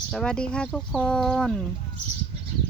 สวัสดีค่ะทุกคน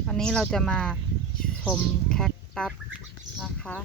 วันนี้เราจะมาชมแคคตัสนะคะ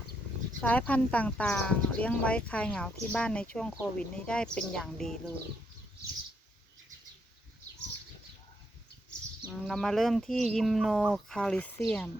สายพันธุ์ต่างๆ เลี้ยงไว้คลายเหงาที่บ้านในช่วงโควิดนี้ได้เป็นอย่างดีเลยอืมเรามาเริ่มที่ยิมโนคาลิเซียม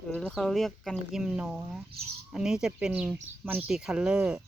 หรือเขาเรียกกันยิมโนนะ อันนี้จะเป็นมันติคัลเลอร์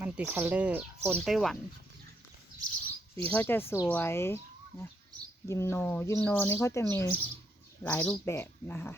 มันติคัลเลอร์โคนไต้หวัน สีเขาจะสวยนะยิมโนยิมโนนี่เขาจะมีหลายรูปแบบนะคะ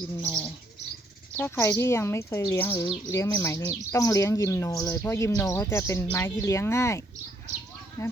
ยิมโน ถ้าใครที่ยังไม่เคยเลี้ยงหรือเลี้ยงใหม่ๆนี่ต้องเลี้ยงยิมโนเลยเพราะยิมโนเขาจะเป็นไม้ที่เลี้ยงง่ายนะ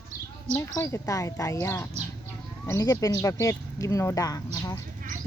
ไม่ค่อยจะตายตายยากนะอันนี้จะเป็นประเภทยิมโนด่างนะคะ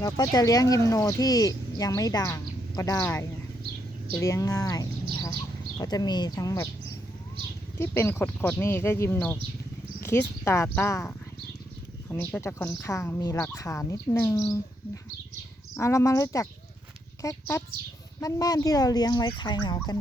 เราก็จะเลี้ยงยิมโนที่ยังไม่ด่างก็ได้นะจะเลี้ยงง่ายนะคะ ก็จะมีทั้งแบบ ที่เป็นขดๆนี่ก็ยิมโนคิสตาตาอันนี้ก็จะค่อนข้างมีราคานิดนึงเอาเรามารู้จักแคคตัสบ้านๆที่เราเลี้ยงไว้คลายเหงากัน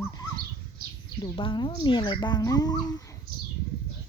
ดูบ้างนะว่ามีอะไรบ้างนะ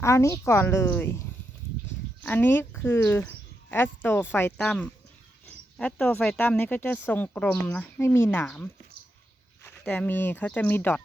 เอานี้ก่อนเลย อันนี้คือแอสโตไฟตัมแอสโตไฟตัมนี่ก็จะทรงกลมนะ ไม่มีหนาม แต่มีเขาจะมีดอท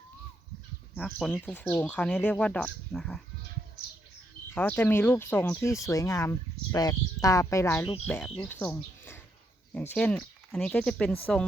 นะขนฟูๆของเขานี่เรียกว่าดอทนะคะเขาจะมีรูปทรงที่สวยงามแปลกตาไปหลายรูปแบบรูปทรง อย่างเช่น อันนี้ก็จะเป็นทรง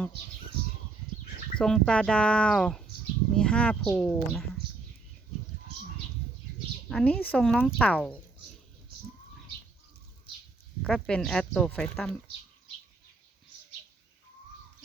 ทรงปลาดาว มีห้าภูนะคะ อันนี้ทรงน้องเต่า ก็เป็นแอตโตไฟตัม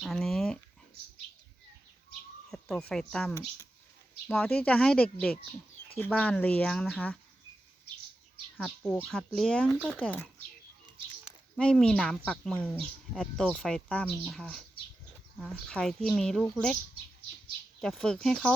อันนี้แอตโตไฟตัม เหมาะที่จะให้เด็กๆที่บ้านเลี้ยงนะคะ หัดปลูกหัดเลี้ยงก็จะ ไม่มีหนามปักมือแอตโตไฟตัมนะคะนะใครที่มีลูกเล็ก จะฝึกให้เขา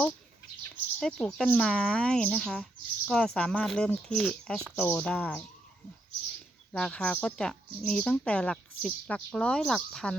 ได้ปลูกต้นไม้นะคะ ก็สามารถเริ่มที่แอสโตได้ ราคาก็จะมีตั้งแต่หลักสิบหลักร้อยหลักพัน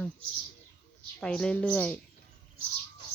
ไปเรื่อย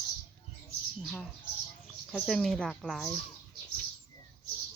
ๆ นะคะ เขาจะมีหลากหลาย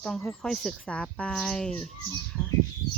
ต้องค่อยๆศึกษาไปนะคะ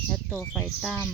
และโตไฟตั้ม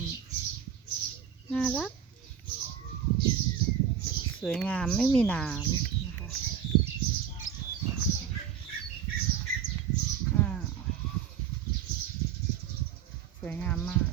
น่ารัก สวยงามไม่มีหนามนะคะสวยงามมาก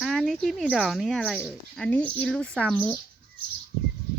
อะอันนี้ที่มีดอกนี่อะไรเอ่ย อันนี้อิลุซามุ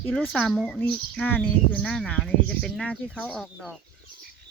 อิรุซามุนี่หน้านี้คือหน้าหนาวนี่จะเป็นหน้าที่เขาออกดอก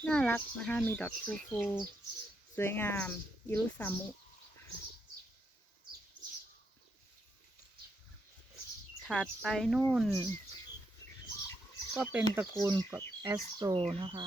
น่ารักนะคะมีดอกฟูฟูๆสวยงามอิรุซามุถัดไปนู่น ก็เป็นตระกูลกับแอสโตนะคะ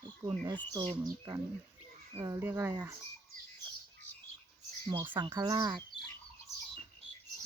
ตระกูลแอสโตเหมือนกัน เออเรียกอะไรอะหมวกสังฆราช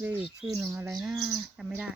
เรียกอีกชื่อหนึ่งอะไรนะจำไม่ได้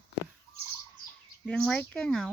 เลี้ยงไว้แก้เหงา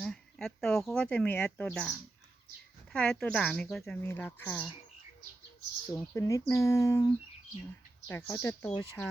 นะแอตโตเขาก็จะมีแอตโตด่าง ถ้าแอตโตด่างนี่ก็จะมีราคา สูงขึ้นนิดนึงนะแต่เขาจะโตช้า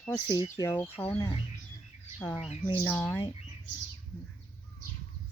เพราะสีเขียวเขาเนี่ยมีน้อย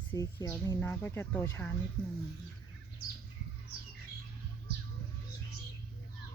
สีเขียวมีน้อยก็จะโตช้านิดนึง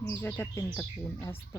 นี่ก็จะเป็นตระกูลแอสโต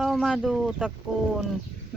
เรามาดูตระกูล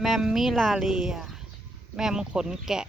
แมมมิลาเรีย แมมขนแกะ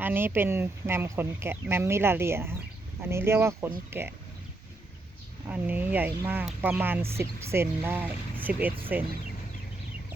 อันนี้เป็นแมมขนแกะ แมมมิลาเรียนะคะ อันนี้เรียกว่าขนแกะ อันนี้ใหญ่มากประมาณสิบเซนได้สิบเอ็ดเซน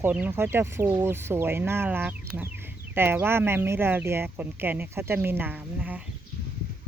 ขนเขาจะฟูสวยน่ารักนะ แต่ว่าแมมมิลาเรียขนแกะเนี่ยเขาจะมีหนามนะคะ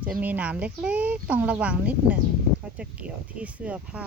จะมีหนามเล็กๆ ต้องระวังนิดหนึ่ง เขาจะเกี่ยวที่เสื้อผ้า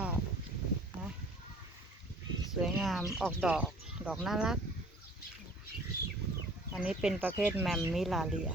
สวยงามออกดอกดอกน่ารัก อันนี้เป็นประเภทแมมมิลาเรีย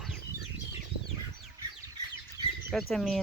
ก็จะมี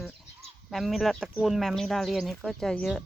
แมมมิลาตระกูลแมมมิลาเรียนี้ก็จะเยอะ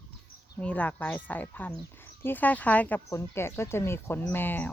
มีหลากหลายสายพันธุ์ ที่คล้ายๆกับขนแกะก็จะมีขนแมว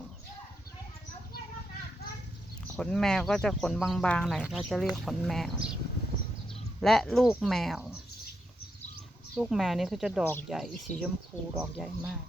ขนแมวก็จะขนบางๆหน่อยเราจะเรียกขนแมว และลูกแมว ลูกแมวนี่เขาจะดอกใหญ่สีชมพูดอกใหญ่มาก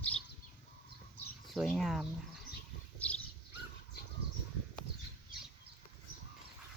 สวยงามนะคะ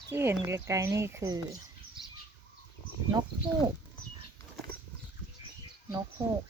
ที่เห็นไกลๆนี่คือ นกฮูก นกฮูก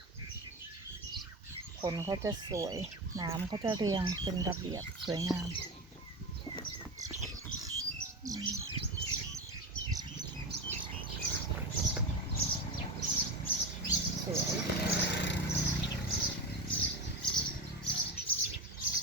ขนเขาจะสวยนามเขาจะเรียงเป็นระเบียบสวยงามอืมสวย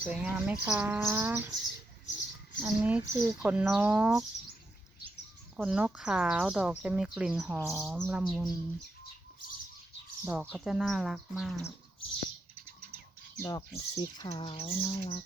สวยงามไหมคะ อันนี้คือขนนก ขนนกขาวดอกจะมีกลิ่นหอมละมุน ดอกเขาจะน่ารักมาก ดอกสีขาวน่ารัก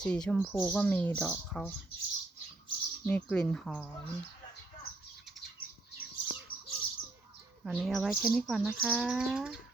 สีชมพูก็มีดอกเขา มีกลิ่นหอมวันนี้เอาไว้แค่นี้ก่อนนะคะ